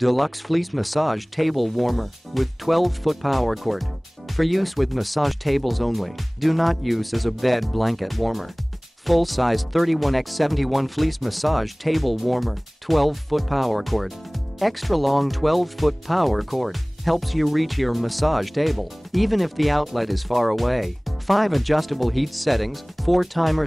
Deluxe Fleece Massage Table Warmer with 12-foot power cord. For use with massage tables only, do not use as a bed blanket warmer. Full-size 31x71 fleece massage table warmer, 12-foot power cord. Extra long 12-foot power cord helps you reach your massage table even if the outlet is far away. 5 adjustable heat settings, 4 timer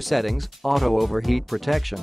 settings, auto overheat protection.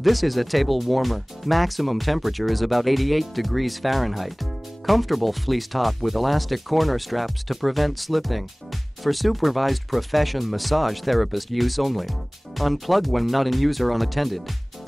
This is a table warmer, maximum temperature is about 88 degrees Fahrenheit. Comfortable fleece top with elastic corner straps to prevent slipping. For supervised profession massage therapist use only. Unplug when not in use or unattended.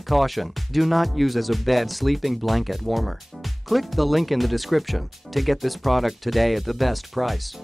Caution, do not use as a bed sleeping blanket warmer. Click the link in the description to get this product today at the best price.